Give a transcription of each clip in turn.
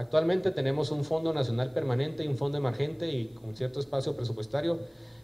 Actualmente tenemos un Fondo Nacional Permanente y un Fondo Emergente y con cierto espacio presupuestario,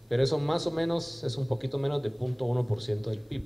pero eso más o menos es un poquito menos de 0.1% del PIB.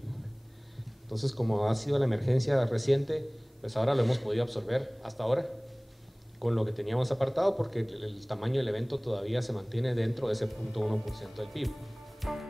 Entonces, como ha sido la emergencia reciente, pues ahora lo hemos podido absorber hasta ahora con lo que teníamos apartado porque el, tamaño del evento todavía se mantiene dentro de ese 0.1% del PIB.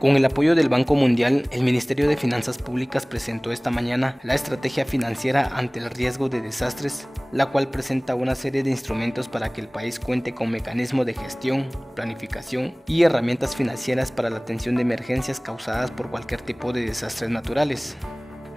Con el apoyo del Banco Mundial, el Ministerio de Finanzas Públicas presentó esta mañana la estrategia financiera ante el riesgo de desastres, la cual presenta una serie de instrumentos para que el país cuente con mecanismos de gestión, planificación y herramientas financieras para la atención de emergencias causadas por cualquier tipo de desastres naturales.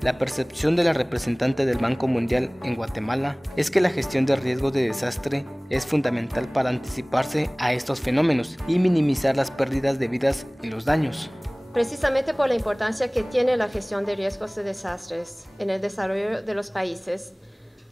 La percepción de la representante del Banco Mundial en Guatemala es que la gestión de riesgos de desastre es fundamental para anticiparse a estos fenómenos y minimizar las pérdidas debidas y los daños. Precisamente por la importancia que tiene la gestión de riesgos de desastres en el desarrollo de los países,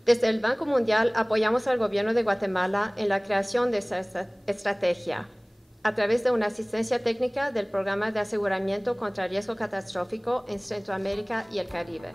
desde el Banco Mundial apoyamos al gobierno de Guatemala en la creación de esta estrategia a través de una asistencia técnica del Programa de Aseguramiento contra Riesgo Catastrófico en Centroamérica y el Caribe.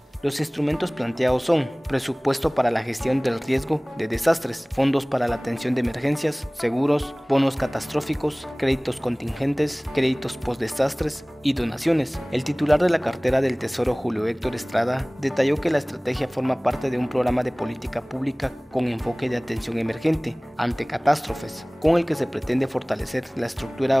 Los instrumentos planteados son presupuesto para la gestión del riesgo de desastres, fondos para la atención de emergencias, seguros, bonos catastróficos, créditos contingentes, créditos post-desastres y donaciones. El titular de la cartera del Tesoro, Julio Héctor Estrada, detalló que la estrategia forma parte de un programa de política pública con enfoque de atención emergente ante catástrofes, con el que se pretende fortalecer la estructura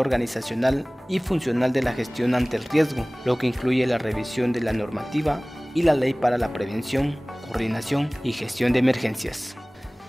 organizacional y funcional de la gestión ante el riesgo, lo que incluye la revisión de la normativa y la Ley para la Prevención, Coordinación y Gestión de Emergencias.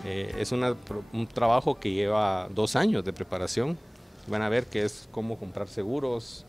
Eh, es un trabajo que lleva dos años de preparación. Van a ver que es cómo comprar seguros,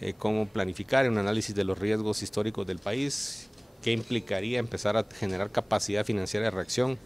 eh, cómo planificar un análisis de los riesgos históricos del país, qué implicaría empezar a generar capacidad financiera de reacción.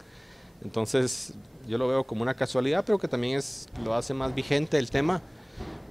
Entonces, yo lo veo como una casualidad, pero que también es, lo hace más vigente el tema,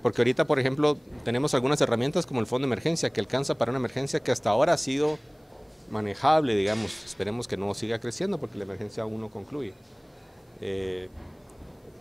porque ahorita, por ejemplo, tenemos algunas herramientas como el Fondo de Emergencia, que alcanza para una emergencia que hasta ahora ha sido manejable, digamos. Esperemos que no siga creciendo porque la emergencia aún no concluye. Eh,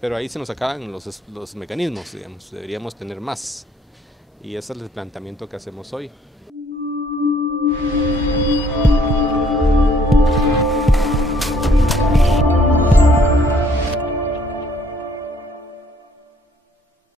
pero ahí se nos acaban los, los mecanismos, digamos. Deberíamos tener más. Y ese es el planteamiento que hacemos hoy.